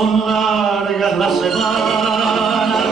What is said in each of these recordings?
son largas las semanas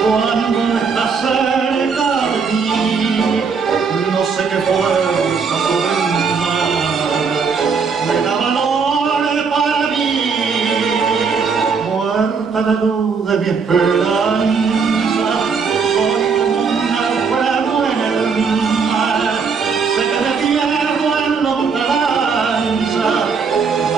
cuando estás cerca de mí. No sé qué fuerza sobrehumana me da valor para mí. Muerta la luz de mi esperanza.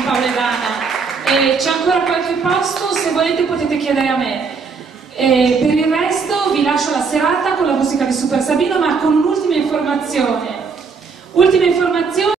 in Paolevana e c'è ancora qualche posto, se volete potete chiedere a me. E per il resto vi lascio la serata con la musica di Super Sabino ma con un'ultima informazione. Ultima informazione